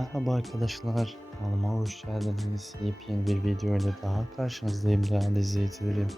Merhaba arkadaşlar, kanalıma hoş geldiniz. Yepyeni bir video ile daha karşınızdayım değerli izleyicilerim.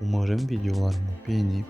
Umarım videolarımı beğenip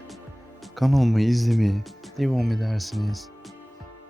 kanalımı izlemeye devam edersiniz.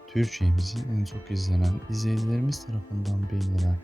Türkçemizin en çok izlenen izleyicilerimiz tarafından beğenilen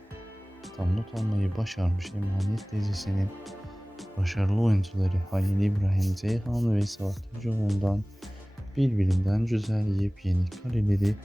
tam not almayı başarmış Emanet dizisinin başarılı oyuncuları Halil İbrahim Ceyhan ve Saat Türkoğlu'ndan birbirinden güzel yepyeni kareleri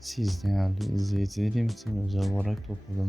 siz değerli izleyicilerim için özel olarak topladım.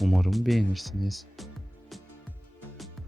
Umarım beğenirsiniz.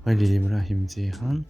Halil İbrahim Ceyhan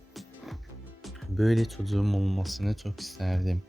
böyle çocuğum olmasını çok isterdim.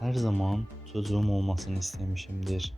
Her zaman çocuğum olmasını istemişimdir.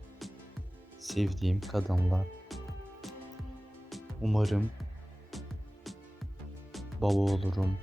Sevdiğim kadınlar. Umarım baba olurum.